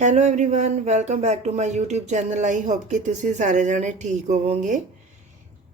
hello everyone welcome back to my YouTube channel I hope ਕਿ ਤੁਸੀਂ ਸਾਰੇ ਜਣੇ ਠੀਕ ਹੋਵੋਗੇ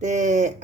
ਤੇ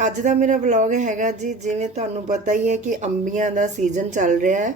ਅੱਜ ਦਾ ਮੇਰਾ ਵਲੌਗ ਹੈਗਾ ਜੀ ਜਿਵੇਂ ਤੁਹਾਨੂੰ ਪਤਾ ਹੀ ਹੈ ਕਿ ਅੰਬੀਆਂ ਦਾ ਸੀਜ਼ਨ ਚੱਲ ਰਿਹਾ ਹੈ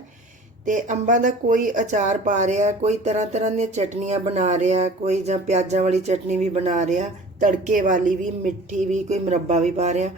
ਤੇ ਅੰਬਾਂ ਦਾ ਕੋਈ ਅਚਾਰ ਪਾ ਰਿਹਾ ਕੋਈ ਤਰ੍ਹਾਂ ਤਰ੍ਹਾਂ ਦੀਆਂ ਚਟਨੀਆਂ ਬਣਾ ਰਿਹਾ ਕੋਈ ਜਾਂ ਪਿਆਜ਼ਾਂ ਵਾਲੀ ਚਟਨੀ ਵੀ ਬਣਾ ਰਿਹਾ ਤੜਕੇ ਵਾਲੀ ਵੀ ਮਿੱਠੀ ਵੀ ਕੋਈ ਮੁਰੱਬਾ ਵੀ ਪਾ ਰਿਹਾ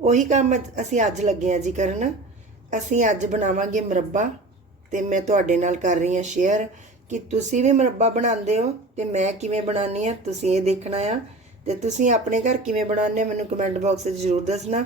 ਉਹੀ ਕੰਮ ਅੱਜ- ਅਸੀਂ ਅੱਜ ਲੱਗੇ ਆ ਜੀ ਕਰਨ ਅਸੀਂ ਅੱਜ ਬਣਾਵਾਂਗੇ ਮੁਰੱਬਾ ਤੇ ਮੈਂ ਤੁਹਾਡੇ ਨਾਲ ਕਰ ਰਹੀ ਹਾਂ ਸ਼ੇਅਰ ਕਿ ਤੁਸੀਂ ਵੀ ਮੁਰੱਬਾ ਬਣਾਉਂਦੇ ਹੋ ਤੇ ਮੈਂ ਕਿਵੇਂ ਬਣਾਉਣੀ ਆ ਤੁਸੀਂ ਇਹ ਦੇਖਣਾ ਆ। ਤੇ ਤੁਸੀਂ ਆਪਣੇ ਘਰ ਕਿਵੇਂ ਬਣਾਉਂਦੇ ਹੋ, ਮੈਨੂੰ ਕਮੈਂਟ ਬਾਕਸ ਵਿੱਚ ਜ਼ਰੂਰ ਦੱਸਣਾ।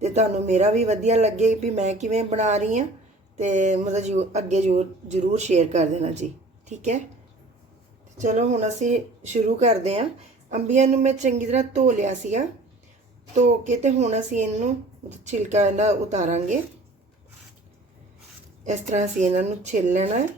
ਤੇ ਤੁਹਾਨੂੰ ਮੇਰਾ ਵੀ ਵਧੀਆ ਲੱਗੇ ਵੀ ਮੈਂ ਕਿਵੇਂ ਬਣਾ ਰਹੀ ਹਾਂ ਤੇ ਮਤਲਬ ਜ਼ਰੂਰ ਅੱਗੇ ਜ਼ਰੂਰ ਜ਼ਰੂਰ ਸ਼ੇਅਰ ਕਰ ਦੇਣਾ ਜੀ, ਠੀਕ ਹੈ? ਚਲੋ ਹੁਣ ਅਸੀਂ ਸ਼ੁਰੂ ਕਰਦੇ ਹਾਂ। ਅੰਬੀਆਂ ਨੂੰ ਮੈਂ ਚੰਗੀ ਤਰ੍ਹਾਂ ਧੋ ਲਿਆ ਸੀਗਾ। ਧੋ ਕੇ ਤੇ ਹੁਣ ਅਸੀਂ ਇਹਨੂੰ ਛਿਲਕਾ ਇਹਦਾ ਉਤਾਰਾਂਗੇ। ਇਸ ਤਰ੍ਹਾਂ ਅਸੀਂ ਇਹਨਾਂ ਨੂੰ ਛਿੱਲ ਲੈਣਾ ਹੈ।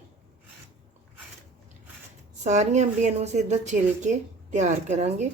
ਸਾਰੀਆਂ ਅੰਬੀਆਂ ਨੂੰ ਅਸੀਂ ਇਦਾਂ ਛਿੱਲ ਕੇ ਤਿਆਰ ਕਰਾਂਗੇ।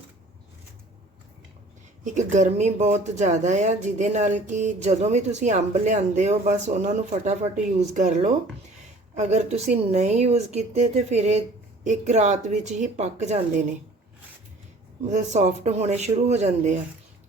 ਇੱਕ ਗਰਮੀ ਬਹੁਤ ਜ਼ਿਆਦਾ ਆ, ਜਿਹਦੇ ਨਾਲ ਕਿ ਜਦੋਂ ਵੀ ਤੁਸੀਂ ਅੰਬ ਲਿਆਂਦੇ ਹੋ, ਬਸ ਉਹਨਾਂ ਨੂੰ ਫਟਾਫਟ ਯੂਜ਼ ਕਰ ਲਓ। ਅਗਰ ਤੁਸੀਂ ਨਹੀਂ ਯੂਜ਼ ਕੀਤੇ, ਤੇ ਫਿਰ ਇਹ ਇੱਕ ਰਾਤ ਵਿੱਚ ਹੀ ਪੱਕ ਜਾਂਦੇ ਨੇ। ਮਤਲਬ ਸੌਫਟ ਹੋਣੇ ਸ਼ੁਰੂ ਹੋ ਜਾਂਦੇ ਆ।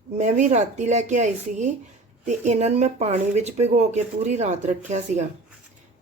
ਮੈਂ ਵੀ ਰਾਤੀ ਲੈ ਕੇ ਆਈ ਸੀਗੀ, ਤੇ ਇਹਨਾਂ ਨੂੰ ਮੈਂ ਪਾਣੀ ਵਿੱਚ ਭਿਗੋ ਕੇ ਪੂਰੀ ਰਾਤ ਰੱਖਿਆ ਸੀਗਾ।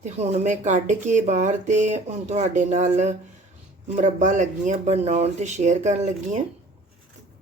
ਤੇ ਹੁਣ ਮੈਂ ਕੱਢ ਕੇ ਬਾਹਰ ਤੇ ਹੁਣ ਤੁਹਾਡੇ ਨਾਲ ਮੁਰੱਬਾ ਲੱਗੀਆਂ, ਬਣਾਉਣ ਤੇ ਸ਼ੇਅਰ ਕਰਨ ਲੱਗੀਆਂ।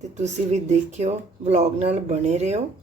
ਤੇ ਤੁਸੀਂ ਵੀ ਦੇਖਿਓ ਵਲੌਗ ਨਾਲ ਬਣੇ ਰਹੋ।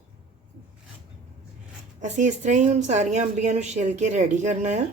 ਅਸੀਂ ਇਸ ਤਰ੍ਹਾਂ ਹੀ ਹੁਣ ਸਾਰੀਆਂ ਅੰਬੀਆਂ ਨੂੰ ਛਿੱਲ ਕੇ ਰੈਡੀ ਕਰਨਾ ਆ।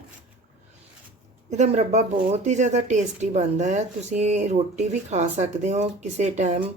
ਇਹਦਾ ਮੁਰੱਬਾ ਬਹੁਤ ਹੀ ਜ਼ਿਆਦਾ ਟੇਸਟੀ ਬਣਦਾ ਹੈ ਤੁਸੀਂ ਰੋਟੀ ਵੀ ਖਾ ਸਕਦੇ ਹੋ, ਕਿਸੇ ਟਾਈਮ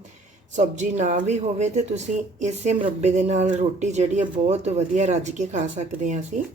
ਸਬਜ਼ੀ ਨਾ ਵੀ ਹੋਵੇ ਤੇ ਤੁਸੀਂ ਇਸੇ ਮੁਰੱਬੇ ਦੇ ਨਾਲ ਰੋਟੀ ਜਿਹੜੀ ਹੈ ਬਹੁਤ ਵਧੀਆ ਰੱਜ ਕੇ ਖਾ ਸਕਦੇ ਹਾਂ ਅਸੀਂ।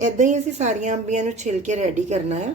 ਇਦਾਂ ਹੀ ਅਸੀਂ ਸਾਰੀਆਂ ਅੰਬੀਆਂ ਨੂੰ ਛਿੱਲ ਕੇ ਰੈਡੀ ਕਰਨਾ ਹੈ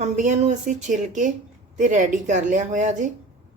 ਅੰਬੀਆਂ ਨੂੰ ਅਸੀਂ ਛਿੱਲ ਕੇ ਤੇ ਰੈਡੀ ਕਰ ਲਿਆ ਹੋਇਆ ਜੀ।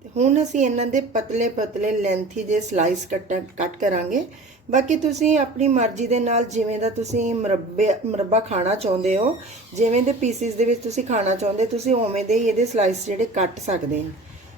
ਤੇ ਹੁਣ ਅਸੀਂ ਇਹਨਾਂ ਦੇ ਪਤਲੇ ਪਤਲੇ ਲੈਂਥੀ ਦੇ ਸਲਾਈਸ ਕੱਟ ਕੱਟ ਕਰਾਂਗੇ। ਬਾਕੀ ਤੁਸੀਂ ਆਪਣੀ ਮਰਜ਼ੀ ਦੇ ਨਾਲ ਜਿਵੇਂ ਦਾ ਤੁਸੀਂ ਮੁਰੱਬੇ ਮੁਰੱਬਾ ਖਾਣਾ ਚਾਹੁੰਦੇ ਹੋ, ਜਿਵੇਂ ਦੇ ਪੀਸਿਸ ਦੇ ਵਿੱਚ ਤੁਸੀਂ ਖਾਣਾ ਚਾਹੁੰਦੇ, ਤੁਸੀਂ ਉਵੇਂ ਦੇ ਹੀ ਇਹਦੇ ਸਲਾਈਸ ਜਿਹੜੇ ਕੱਟ ਸਕਦੇ ਆ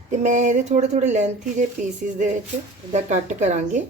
ਤੇ ਮੈਂ ਇਹਦੇ ਥੋੜੇ ਥੋੜੇ ਲੈਂਥੀ ਜੇ ਪੀਸਿਸ ਦੇ ਵਿੱਚ ਇਦਾਂ ਕੱਟ ਕਰਾਂਗੇ।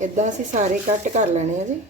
ਇਦਾਂ ਅਸੀਂ ਸਾਰੇ ਕੱਟ ਕਰ ਲੈਣੇ ਆ ਜੀ।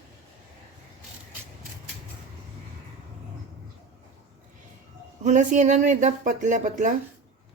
ਹੁਣ ਅਸੀਂ ਇਹਨਾਂ ਨੂੰ ਇਦਾਂ ਪਤਲਾ ਪਤਲਾ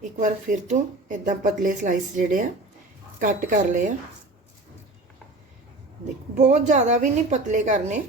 ਇੱਕ ਵਾਰ ਫਿਰ ਤੋਂ ਇਦਾਂ ਪਤਲੇ ਸਲਾਈਸ ਜਿਹੜੇ ਆ ਕੱਟ ਕਰ ਲਏ ਆ। ਦੇਖੋ, ਬਹੁਤ ਜ਼ਿਆਦਾ ਵੀ ਨਹੀਂ ਪਤਲੇ ਕਰਨੇ।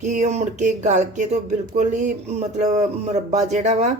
ਕਿ ਉਹ ਮੁੜ ਕੇ ਗਲ ਕੇ ਤੋਂ ਬਿਲਕੁਲ ਹੀ ਮਤਲਬ ਮੁਰੱਬਾ ਜਿਹੜਾ ਵਾ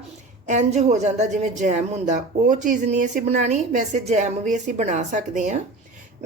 ਇੰਜ ਹੋ ਜਾਂਦਾ ਜਿਵੇਂ ਜੈਮ ਹੁੰਦਾ। ਉਹ ਚੀਜ਼ ਨਹੀਂ ਅਸੀਂ ਬਣਾਣੀ ਵੈਸੇ ਜੈਮ ਵੀ ਅਸੀਂ ਬਣਾ ਸਕਦੇ ਆ।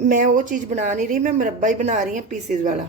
ਮੈਂ ਉਹ ਚੀਜ਼ ਬਣਾ ਨਹੀਂ ਰਹੀ, ਮੈਂ ਮੁਰੱਬਾ ਹੀ ਬਣਾ ਰਹੀ ਹਾਂ ਪੀਸਿਸ ਵਾਲਾ।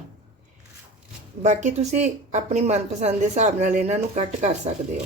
ਬਾਕੀ ਤੁਸੀਂ ਆਪਣੀ ਮਨਪਸੰਦ ਦੇ ਹਿਸਾਬ ਨਾਲ ਇਹਨਾਂ ਨੂੰ ਕੱਟ ਕਰ ਸਕਦੇ ਹੋ।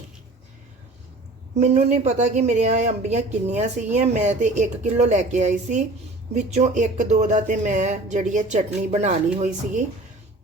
ਮੈਨੂੰ ਨਹੀਂ ਪਤਾ ਕਿ ਮੇਰੀਆਂ ਅੰਬੀਆਂ ਕਿੰਨੀਆਂ ਸੀਗੀਆਂ। ਮੈਂ ਤੇ 1 ਕਿਲੋ ਲੈ ਕੇ ਆਈ ਸੀ। ਵਿੱਚੋਂ 1-2 ਦਾ ਤੇ ਮੈਂ ਜਿਹੜੀ ਹੈ ਚਟਨੀ ਬਣਾ ਲਈ ਹੋਈ ਸੀਗੀ।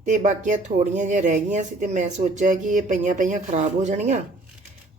ਤੇ ਬਾਕੀਆਂ ਥੋੜੀਆਂ ਜਿਹੀਆਂ ਰਹਿ ਗਈਆਂ ਸੀ ਤੇ ਮੈਂ ਸੋਚਿਆ ਕਿ ਇਹ ਪਈਆਂ ਪਈਆਂ ਖਰਾਬ ਹੋ ਜਾਣੀਆਂ।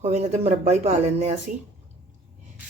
ਹੋਵੇ ਨਾ ਤੇ ਮੁਰੱਬਾ ਹੀ ਪਾ ਲੈਂਦੇ ਆ ਅਸੀਂ।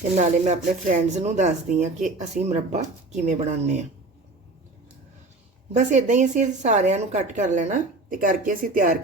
ਤੇ ਨਾਲੇ ਮੈਂ ਆਪਣੇ ਫਰੈਂਡਸ ਨੂੰ ਦੱਸਦੀ ਆ ਕਿ ਅਸੀਂ ਮੁਰੱਬਾ ਕਿਵੇਂ ਬਣਾਉਂਦੇ ਆ ਬਸ ਇਦਾਂ ਹੀ ਅਸੀਂ ਸਾਰਿਆਂ ਨੂੰ ਕੱਟ ਕਰ ਲੈਣਾ ਤੇ ਕਰਕੇ ਅਸੀਂ ਤਿਆਰ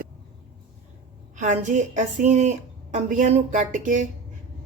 ਹਾਂਜੀ, ਅਸੀਂ ਅੰਬੀਆਂ ਨੂੰ ਕੱਟ ਕੇ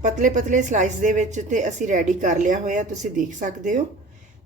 ਪਤਲੇ ਪਤਲੇ ਸਲਾਈਸ ਦੇ ਵਿੱਚ ਤੇ ਅਸੀਂ ਰੈਡੀ ਕਰ ਲਿਆ ਹੋਇਆ, ਤੁਸੀਂ ਦੇਖ ਸਕਦੇ ਹੋ।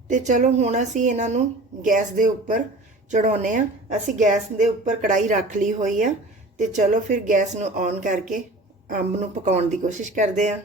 ਤੇ ਚਲੋ ਹੁਣ ਅਸੀਂ ਇਹਨਾਂ ਨੂੰ ਗੈਸ ਦੇ ਉੱਪਰ ਚੜਾਉਨੇ ਆ ਅਸੀਂ ਗੈਸ ਦੇ ਉੱਪਰ ਕੜਾਈ ਰੱਖ ਲਈ ਹੋਈ ਆ ਤੇ ਚਲੋ ਫਿਰ ਗੈਸ ਨੂੰ ਔਨ ਕਰਕੇ ਅੰਬ ਨੂੰ ਪਕਾਉਣ ਦੀ ਕੋਸ਼ਿਸ਼ ਕਰਦੇ ਆ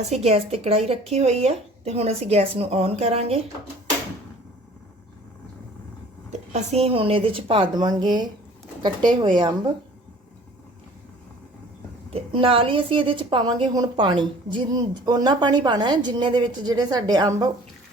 ਅਸੀਂ ਗੈਸ ਤੇ ਕੜਾਈ ਰੱਖੀ ਹੋਈ ਆ ਤੇ ਹੁਣ ਅਸੀਂ ਗੈਸ ਨੂੰ ਔਨ ਕਰਾਂਗੇ। ਅਸੀਂ ਹੁਣ ਇਹਦੇ ਚ ਪਾ ਦਵਾਂਗੇ ਕੱਟੇ ਹੋਏ ਅੰਬ। ਤੇ ਨਾਲ ਹੀ ਅਸੀਂ ਇਹਦੇ ਚ ਪਾਵਾਂਗੇ ਹੁਣ ਪਾਣੀ। ਜਿੰਨ ਉਹਨਾਂ ਪਾਣੀ ਪਾਣਾ ਹੈ ਜਿੰਨੇ ਦੇ ਵਿੱਚ ਜਿਹੜੇ ਸਾਡੇ ਅੰਬ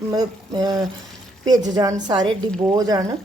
ਮ- ਭਿੱਜ ਜਾਣ, ਸਾਰੇ ਡਿਬੋ ਜਾਣ,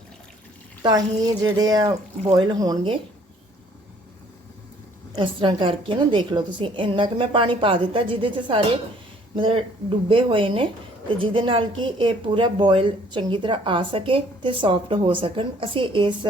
ਤਾਂ ਹੀ ਇਹ ਜਿਹੜੇ ਆ ਬੋਇਲ ਹੋਣਗੇ। ਇਸ ਤਰ੍ਹਾਂ ਕਰਕੇ ਨਾ ਦੇਖ ਲਓ ਤੁਸੀਂ। ਇੰਨਾ ਕਿ ਮੈਂ ਪਾਣੀ ਪਾ ਦਿੱਤਾ, ਜਿਹਦੇ ਚ ਸਾਰੇ ਮਤਲਬ ਡੁੱਬੇ ਹੋਏ ਨੇ। ਤੇ ਜਿਹਦੇ ਨਾਲ ਕਿ ਇਹ ਪੂਰਾ ਬੋਇਲ ਚੰਗੀ ਤਰ੍ਹਾਂ ਆ ਸਕੇ ਤੇ ਸੌਫਟ ਹੋ ਸਕਣ। ਅਸੀਂ ਇਸ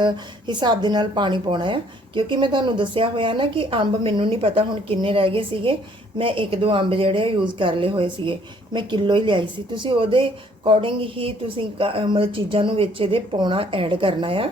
ਹਿਸਾਬ ਦੇ ਨਾਲ ਪਾਣੀ ਪਾਉਣਾ ਹੈ। ਕਿਉਂਕਿ ਮੈਂ ਤੁਹਾਨੂੰ ਦੱਸਿਆ ਹੋਇਆ ਨਾ ਕਿ ਅੰਬ ਮੈਨੂੰ ਨਹੀਂ ਪਤਾ ਹੁਣ ਕਿੰਨੇ ਰਹਿ ਗਏ ਸੀਗੇ। ਮੈਂ ਇੱਕ ਦੋ ਅੰਬ ਜਿਹੜੇ ਯੂਜ਼ ਕਰ ਲਏ ਹੋਏ ਸੀਗੇ। ਮੈਂ ਕਿਲੋ ਹੀ ਲਿਆਈ ਸੀ। ਤੁਸੀਂ ਉਹਦੇ ਅਕੋਰਡਿੰਗ ਹੀ ਤੁਸੀਂ ਕ- ਮਤਲਬ ਚੀਜ਼ਾਂ ਨੂੰ ਵਿੱਚ ਇਹਦੇ ਪਾਉਣਾ ਐਡ ਕਰਨਾ ਆ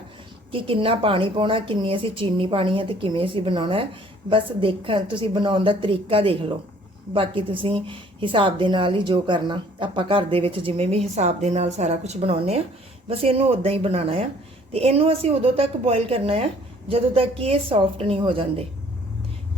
ਕਿ ਕਿੰਨਾ ਪਾਣੀ ਪਾਉਣਾ, ਕਿੰਨੀ ਅਸੀਂ ਚੀਨੀ ਪਾਣੀ ਹੈ ਤੇ ਕਿਵੇਂ ਅਸੀਂ ਬਣਾਉਣਾ ਹੈ। ਬਸ ਦੇਖਣ ਤੁਸੀਂ ਬਣਾਉਣ ਦਾ ਤਰੀਕਾ ਦੇਖ ਲਓ। ਬਾਕੀ ਤੁਸੀਂ ਹਿਸਾਬ ਦੇ ਨਾਲ ਹੀ ਜੋ ਕਰਨਾ, ਆਪਾਂ ਘਰ ਦੇ ਵਿੱਚ ਜਿਵੇਂ ਵੀ ਹਿਸਾਬ ਦੇ ਨਾਲ ਸਾਰਾ ਕੁਝ ਬਣਾਉਨੇ ਆ ਬਸ ਇਹਨੂੰ ਉਦਾਂ ਹੀ ਬਣਾਉਣਾ ਆ। ਤੇ ਇਹਨੂੰ ਅਸੀਂ ਉਦੋਂ ਤੱਕ ਬੋਇਲ ਕਰਨਾ ਆ, ਜਦੋਂ ਤੱਕ ਕਿ ਇਹ ਸੌਫਟ ਨਹੀਂ ਹੋ ਜਾਂਦੇ।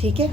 ਠੀਕ ਹੈ?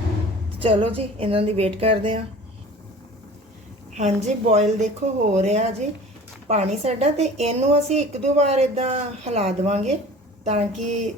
ਚਲੋ ਜੀ, ਇਹਨਾਂ ਦੀ ਵੇਟ ਕਰਦੇ ਆ ਹਾਂਜੀ ਬੋਇਲ ਦੇਖੋ ਹੋ ਰਿਹਾ ਜੀ। ਪਾਣੀ ਸਾਡਾ ਤੇ ਇਹਨੂੰ ਅਸੀਂ ਇੱਕ ਦੋ ਵਾਰ ਇਦਾਂ ਹਿਲਾ ਦੇਵਾਂਗੇ ਤਾਂ ਕਿ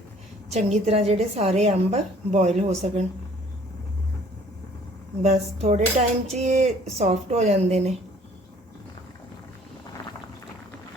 ਚੰਗੀ ਤਰ੍ਹਾਂ ਜਿਹੜੇ ਸਾਰੇ ਅੰਬ ਬੋਇਲ ਹੋ ਸਕਣ। ਬਸ ਥੋੜੇ ਟਾਈਮ 'ਚ ਹੀ ਇਹ ਸੌਫਟ ਹੋ ਜਾਂਦੇ ਨੇ।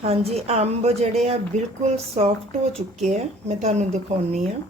ਹਾਂਜੀ, ਅੰਬ ਜਿਹੜੇ ਆ ਬਿਲਕੁਲ ਸੌਫਟ ਹੋ ਚੁੱਕੇ ਆ। ਮੈਂ ਤੁਹਾਨੂੰ ਦਿਖਾਉਣੀ ਆ।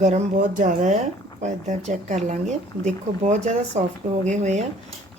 ਗਰਮ ਬਹੁਤ ਜ਼ਿਆਦਾ ਆ। ਆਪਾਂ ਇਦਾਂ ਚੈੱਕ ਕਰ ਲਾਂਗੇ। ਦੇਖੋ, ਬਹੁਤ ਜ਼ਿਆਦਾ ਸੌਫਟ ਹੋ ਗਏ ਹੋਏ ਆ।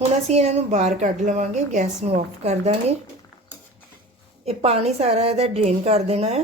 ਹੁਣ ਅਸੀਂ ਇਹਨਾਂ ਨੂੰ ਬਾਹਰ ਕੱਢ ਲਵਾਂਗੇ। ਗੈਸ ਨੂੰ ਆਫ ਕਰ ਦਾਂਗੇ। ਇਹ ਪਾਣੀ ਸਾਰਾ ਇਹਦਾ ਡਰੇਨ ਕਰ ਦੇਣਾ ਹੈ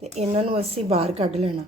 ਤੇ ਇਹਨਾਂ ਨੂੰ ਅਸੀਂ ਬਾਹਰ ਕੱਢ ਲੈਣਾ।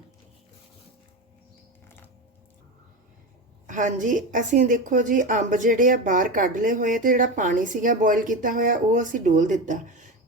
ਹਾਂਜੀ, ਅਸੀਂ ਦੇਖੋ ਜੀ, ਅੰਬ ਜਿਹੜੇ ਆ ਬਾਹਰ ਕੱਢ ਲਏ ਹੋਏ ਤੇ ਜਿਹੜਾ ਪਾਣੀ ਸੀਗਾ ਬੋਇਲ ਕੀਤਾ ਹੋਇਆ, ਉਹ ਅਸੀਂ ਡੋਲ ਦਿੱਤਾ।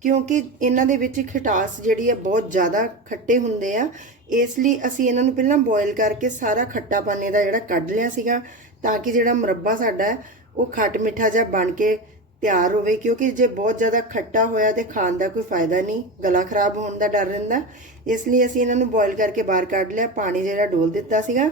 ਕਿਉਂਕਿ ਇਹਨਾਂ ਦੇ ਵਿੱਚ ਖਟਾਸ ਜਿਹੜੀ ਆ ਬਹੁਤ ਜ਼ਿਆਦਾ ਖੱਟੇ ਹੁੰਦੇ ਆ। ਇਸ ਲਈ ਅਸੀਂ ਇਹਨਾਂ ਨੂੰ ਪਹਿਲਾਂ ਬੋਇਲ ਕਰਕੇ ਸਾਰਾ ਖੱਟਾ ਪਾਣੇ ਦਾ ਜਿਹੜਾ ਕੱਢ ਲਿਆ ਸੀਗਾ, ਤਾਂ ਕਿ ਜਿਹੜਾ ਮੁਰੱਬਾ ਸਾਡਾ ਉਹ ਖੱਟ ਮਿੱਠਾ ਜਿਹਾ ਬਣ ਕੇ ਤਿਆਰ ਹੋਵੇ। ਕਿਉਂਕਿ ਜੇ ਬਹੁਤ ਜ਼ਿਆਦਾ ਖੱਟਾ ਹੋਇਆ ਤੇ ਖਾਣ ਦਾ ਕੋਈ ਫਾਇਦਾ ਨਹੀਂ, ਗਲਾ ਖਰਾਬ ਹੋਣ ਦਾ ਡਰ ਰਹਿੰਦਾ। ਇਸ ਲਈ ਅਸੀਂ ਇਹਨਾਂ ਨੂੰ ਬੋਇਲ ਕਰਕੇ ਬਾਹਰ ਕੱਢ ਲਿਆ, ਪਾਣੀ ਜਿਹੜਾ ਡੋਲ ਦਿੱਤਾ ਸੀਗਾ।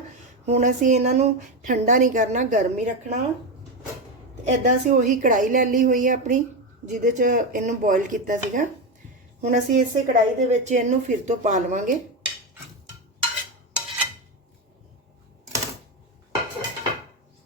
ਹੁਣ ਅਸੀਂ ਇਹਨਾਂ ਨੂੰ ਠੰਡਾ ਨਹੀਂ ਕਰਨਾ, ਗਰਮ ਹੀ ਰੱਖਣਾ। ਐਦਾਂ ਅਸੀਂ ਉਹੀ ਕੜਾਈ ਲੈ ਲਈ ਹੋਈ ਹੈ ਆਪਣੀ, ਜਿਹਦੇ 'ਚ ਇਹਨੂੰ ਬੋਇਲ ਕੀਤਾ ਸੀਗਾ। ਹੁਣ ਅਸੀਂ ਇਸੇ ਕੜਾਈ ਦੇ ਵਿੱਚ ਇਹਨੂੰ ਫਿਰ ਤੋਂ ਪਾ ਲਵਾਂਗੇ।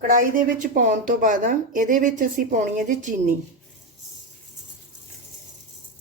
ਕੜਾਈ ਦੇ ਵਿੱਚ ਪਾਉਣ ਤੋਂ ਬਾਅਦ ਇਹਦੇ ਵਿੱਚ ਅਸੀਂ ਪਾਉਣੀ ਹੈ ਜੀ ਚੀਨੀ।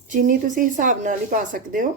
ਚੀਨੀ ਤੁਸੀਂ ਹਿਸਾਬ ਨਾਲ ਹੀ ਪਾ ਸਕਦੇ ਹੋ।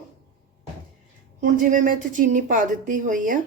ਹੁਣ ਜਿਵੇਂ ਮੈਂ ਇੱਥੇ ਚੀਨੀ ਪਾ ਦਿੱਤੀ ਹੋਈ ਆ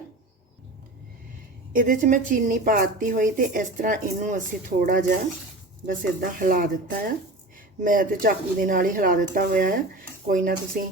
ਇਹਦੇ 'ਚ ਮੈਂ ਚੀਨੀ ਪਾ ਦਿੱਤੀ ਹੋਈ ਤੇ ਇਸ ਤਰ੍ਹਾਂ ਇਹਨੂੰ ਅਸੀਂ ਥੋੜਾ ਜਿਹਾ ਬਸ ਇਦਾਂ ਹਿਲਾ ਦਿੱਤਾ ਆ। ਮੈਂ ਤੇ ਚਾਕੂ ਦੇ ਨਾਲ ਹੀ ਹਿਲਾ ਦਿੱਤਾ ਹੋਇਆ ਹੈ ਕੋਈ ਨਾ ਤੁਸੀਂ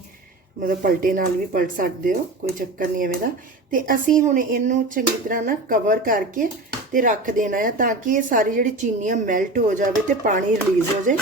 ਮਤਲਬ ਪਲਟੇ ਨਾਲ ਵੀ ਪਲਟ ਸਕਦੇ ਹੋ, ਕੋਈ ਚੱਕਰ ਨਹੀਂ ਐਵੇਂ ਦਾ। ਤੇ ਅਸੀਂ ਹੁਣ ਇਹਨੂੰ ਚੰਗੀ ਤਰ੍ਹਾਂ ਨਾ ਕਵਰ ਕਰਕੇ ਤੇ ਰੱਖ ਦੇਣਾ ਹੈ ਤਾਂ ਕਿ ਇਹ ਸਾਰੀ ਜਿਹੜੀ ਚੀਨੀ ਆ ਮੈਲਟ ਹੋ ਜਾਵੇ ਤੇ ਪਾਣੀ ਰਿਲੀਜ਼ ਹੋ ਜਾਏ।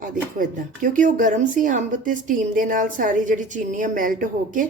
ਆ ਦੇਖੋ ਇਦਾਂ ਕਿਉਂਕਿ ਉਹ ਗਰਮ ਸੀ ਅੰਬ ਤੇ ਸਟੀਮ ਦੇ ਨਾਲ ਸਾਰੀ ਜਿਹੜੀ ਚੀਨੀ ਆ ਮੈਲਟ ਹੋ ਕੇ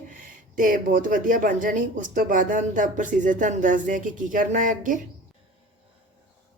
ਤੇ ਬਹੁਤ ਵਧੀਆ ਬਣ ਜਾਣੀ। ਉਸ ਤੋਂ ਬਾਅਦ ਦਾ ਪ੍ਰੋਸੀਜਰ ਤੁਹਾਨੂੰ ਦੱਸਦੇ ਆ ਕਿ ਕੀ ਕਰਨਾ ਹੈ ਅੱਗੇ।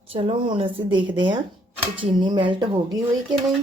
ਚਲੋ, ਹੁਣ ਅਸੀਂ ਦੇਖਦੇ ਹਾਂ ਕਿ ਚੀਨੀ ਮੈਲਟ ਹੋ ਗਈ ਹੋਈ ਕਿ ਨਹੀਂ।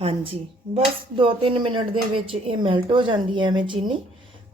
ਹਾਂਜੀ, ਬਸ 2-3 ਮਿੰਟ ਦੇ ਵਿੱਚ ਇਹ ਮੈਲਟ ਹੋ ਜਾਂਦੀ ਹੈ ਐਵੇਂ ਚੀਨੀ।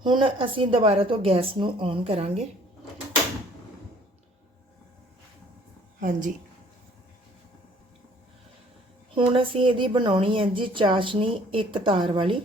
ਹੁਣ ਅਸੀਂ ਦੁਬਾਰਾ ਤੋਂ ਗੈਸ ਨੂੰ ਔਨ ਕਰਾਂਗੇ। ਹਾਂਜੀ। ਹੁਣ ਅਸੀਂ ਇਹਦੀ ਬਣਾਉਣੀ ਹੈ ਜੀ ਚਾਸ਼ਨੀ ਇੱਕ ਤਾਰ ਵਾਲੀ।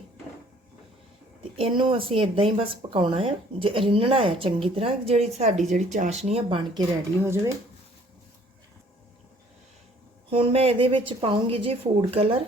ਤੇ ਇਹਨੂੰ ਅਸੀਂ ਇਦਾਂ ਹੀ ਬਸ ਪਕਾਉਣਾ ਹੈ ਜੇ ਰਿੰਨਣਾ ਹੈ ਚੰਗੀ ਤਰ੍ਹਾਂ, ਜਿਹੜੀ ਸਾਡੀ ਜਿਹੜੀ ਚਾਸ਼ਨੀ ਹੈ ਬਣ ਕੇ ਰੈਡੀ ਹੋ ਜਾਵੇ। ਹੁਣ ਮੈਂ ਇਹਦੇ ਵਿੱਚ ਪਾਉਂਗੀ ਜੀ ਫੂਡ ਕਲਰ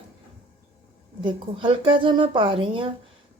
ਦੇਖੋ, ਹਲਕਾ ਜਿਹਾ ਮੈਂ ਪਾ ਰਹੀ ਹਾਂ,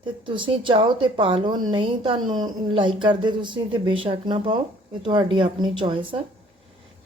ਤੇ ਤੁਸੀਂ ਚਾਹੋ ਤੇ ਪਾ ਲਓ, ਨਹੀਂ ਤੁਹਾਨੂੰ ਲਾਈਕ ਕਰਦੇ ਤੁਸੀਂ ਤੇ ਬੇਸ਼ੱਕ ਨਾ ਪਾਓ, ਇਹ ਤੁਹਾਡੀ ਆਪਣੀ ਚੋਇਸ ਆ।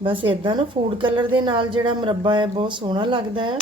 ਬਸ ਇਦਾਂ ਨਾ ਫੂਡ ਕਲਰ ਦੇ ਨਾਲ ਜਿਹੜਾ ਮੁਰੱਬਾ ਹੈ, ਬਹੁਤ ਸੋਹਣਾ ਲੱਗਦਾ ਹੈ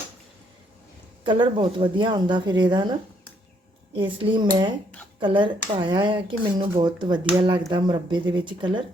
ਕਲਰ ਬਹੁਤ ਵਧੀਆ ਆਉਂਦਾ ਫਿਰ ਇਹਦਾ ਨਾ। ਇਸ ਲਈ ਮੈਂ ਕਲਰ ਪਾਇਆ ਹੈ ਕਿ ਮੈਨੂੰ ਬਹੁਤ ਵਧੀਆ ਲੱਗਦਾ ਮੁਰੱਬੇ ਦੇ ਵਿੱਚ ਕਲਰ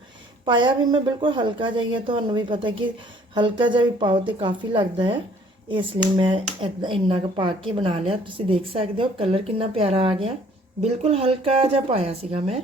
ਪਾਇਆ ਵੀ ਮੈਂ ਬਿਲਕੁਲ ਹਲਕਾ ਜਿਹਾ ਹੀ ਹੈ ਤੁਹਾਨੂੰ ਵੀ ਪਤਾ ਕਿ ਹਲਕਾ ਜਿਹਾ ਵੀ ਪਾਓ ਤੇ ਕਾਫੀ ਲੱਗਦਾ ਹੈ ਇਸ ਲਈ ਮੈਂ ਏਦਾਂ- ਇੰਨਾ ਕੁ ਪਾ ਕੇ ਬਣਾ ਲਿਆ। ਤੁਸੀਂ ਦੇਖ ਸਕਦੇ ਹੋ ਕਲਰ ਕਿੰਨਾ ਪਿਆਰਾ ਆ ਗਿਆ। ਬਿਲਕੁਲ ਹਲਕਾ ਜਿਹਾ ਪਾਇਆ ਸੀਗਾ ਮੈਂ।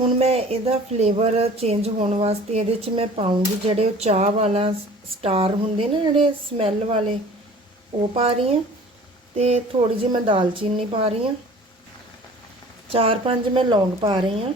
ਹੁਣ ਮੈਂ ਇਹਦਾ ਫਲੇਵਰ ਚੇਂਜ ਹੋਣ ਵਾਸਤੇ ਇਹਦੇ 'ਚ ਮੈਂ ਪਾਉਂਗੀ ਜਿਹੜੇ ਉਹ ਚਾਹ ਵਾਲਾ ਸਟਾਰ ਹੁੰਦੇ ਨੇ ਜਿਹੜੇ ਸਮੈਲ ਵਾਲੇ, ਉਹ ਪਾ ਰਹੀ ਹਾਂ। ਤੇ ਥੋੜੀ ਜਿਹੀ ਮੈਂ ਦਾਲਚੀਨੀ ਪਾ ਰਹੀ ਹਾਂ। ਚਾਰ ਪੰਜ ਮੈਂ ਲੌਂਗ ਪਾ ਰਹੀ ਹਾਂ।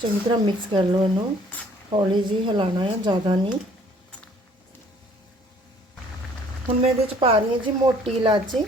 ਚੰਗੀ ਤਰ੍ਹਾਂ ਮਿਕਸ ਕਰ ਲਓ ਇਹਨੂੰ। ਹੌਲੀ ਜਿਹੀ ਹਿਲਾਣਾ ਹੈ, ਜ਼ਿਆਦਾ ਨਹੀਂ। ਹੁਣ ਮੈਂ ਇਹਦੇ 'ਚ ਪਾ ਰਹੀ ਹਾਂ ਜੀ ਮੋਟੀ ਇਲਾਚੀ।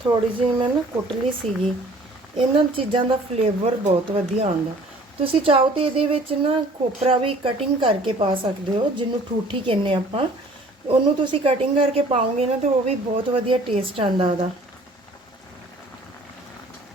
ਥੋੜੀ ਜਿਹੀ ਮੈਂ ਨਾ ਕੁੱਟ ਲਈ ਸੀਗੀ। ਇਹਨਾਂ ਚੀਜ਼ਾਂ ਦਾ ਫਲੇਵਰ ਬਹੁਤ ਵਧੀਆ ਆਉਂਦਾ। ਤੁਸੀਂ ਚਾਹੋ ਤੇ ਇਹਦੇ ਵਿੱਚ ਨਾ ਖੋਪਰਾ ਵੀ ਕਟਿੰਗ ਕਰਕੇ ਪਾ ਸਕਦੇ ਹੋ, ਜਿਹਨੂੰ ਠੂਠੀ ਕਹਿੰਦੇ ਆਪਾਂ। ਉਹਨੂੰ ਤੁਸੀਂ ਕਟਿੰਗ ਕਰਕੇ ਪਾਓਗੇ ਨਾ ਤੇ ਉਹ ਵੀ ਬਹੁਤ ਵਧੀਆ ਟੇਸਟ ਆਉਂਦਾ ਉਹਦਾ।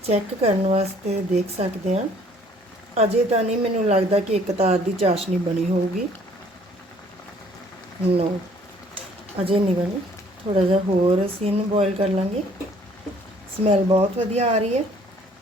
ਚੈੱਕ ਕਰਨ ਵਾਸਤੇ ਦੇਖ ਸਕਦੇ ਆ ਅਜੇ ਤਾਂ ਨਹੀਂ ਮੈਨੂੰ ਲੱਗਦਾ ਕਿ ਇੱਕ ਤਾਰ ਦੀ ਚਾਸ਼ਨੀ ਬਣੀ ਹੋਊਗੀ। ਨੋ ਅਜੇ ਨਹੀਂ ਬਣੀ। ਥੋੜਾ ਜਿਹਾ ਹੋਰ ਅਸੀਂ ਇਹਨੂੰ ਬੋਇਲ ਕਰ ਲਾਂਗੇ। ਸਮੈਲ ਬਹੁਤ ਵਧੀਆ ਆ ਰਹੀ ਹੈ।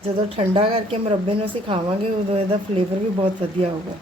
ਜਦੋਂ ਠੰਡਾ ਕਰਕੇ ਮੁਰੱਬੇ ਨੂੰ ਅਸੀਂ ਖਾਵਾਂਗੇ, ਉਦੋਂ ਇਹਦਾ ਫਲੇਵਰ ਵੀ ਬਹੁਤ ਵਧੀਆ ਆਊਗਾ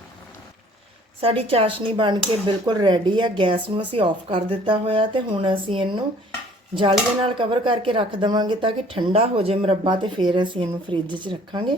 ਸਾਡੀ ਚਾਸ਼ਨੀ ਬਣ ਕੇ ਬਿਲਕੁਲ ਰੈਡੀ ਆ। ਗੈਸ ਨੂੰ ਅਸੀਂ ਆਫ ਕਰ ਦਿੱਤਾ ਹੋਇਆ ਤੇ ਹੁਣ ਅਸੀਂ ਇਹਨੂੰ ਜਾਲੀ ਦੇ ਨਾਲ ਕਵਰ ਕਰਕੇ ਰੱਖ ਦੇਵਾਂਗੇ ਤਾਂ ਕਿ ਠੰਡਾ ਹੋ ਜਾਏ ਮੁਰੱਬਾ ਤੇ ਫਿਰ ਅਸੀਂ ਇਹਨੂੰ ਫ੍ਰਿਜ 'ਚ ਰੱਖਾਂਗੇ।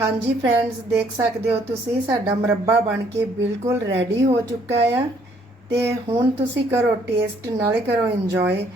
ਹਾਂਜੀ ਫਰੈਂਡਸ ਦੇਖ ਸਕਦੇ ਹੋ ਤੁਸੀਂ, ਸਾਡਾ ਮੁਰੱਬਾ ਬਣ ਕੇ ਬਿਲਕੁਲ ਰੈਡੀ ਹੋ ਚੁੱਕਾ ਆ ਤੇ ਹੁਣ ਤੁਸੀਂ ਕਰੋ ਟੇਸਟ ਨਾਲੇ ਕਰੋ ਇੰਜੋਏ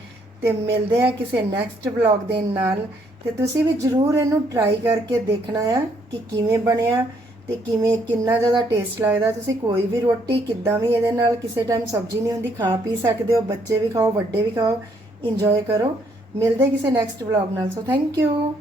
ਤੇ ਮਿਲਦੇ ਆ ਕਿਸੇ ਨੈਕਸਟ ਵਲੌਗ ਦੇ ਨਾਲ ਤੇ ਤੁਸੀਂ ਵੀ ਜਰੂਰ ਇਹਨੂੰ ਟਰਾਈ ਕਰਕੇ ਦੇਖਣਾ ਆ ਕਿ ਕਿਵੇਂ ਬਣਿਆ। ਤੇ ਕਿਵੇਂ ਕਿੰਨਾ ਜ਼ਿਆਦਾ ਟੇਸਟ ਲੱਗਦਾ, ਤੁਸੀਂ ਕੋਈ ਵੀ ਰੋਟੀ ਕਿੱਦਾਂ ਵੀ ਇਹਦੇ ਨਾਲ ਕਿਸੇ ਟਾਈਮ ਸਬਜ਼ੀ ਨਹੀਂ ਹੁੰਦੀ, ਖਾ ਪੀ ਸਕਦੇ ਹੋ, ਬੱਚੇ ਵੀ ਖਾਓ, ਵੱਡੇ ਵੀ ਖਾਓ ਇੰਜੋਏ ਕਰੋ। ਮਿਲਦੇ ਕਿਸੇ ਨੈਕਸਟ ਵਲੌਗ ਨਾਲ ਸੋ ਥੈਂਕ ਯੂ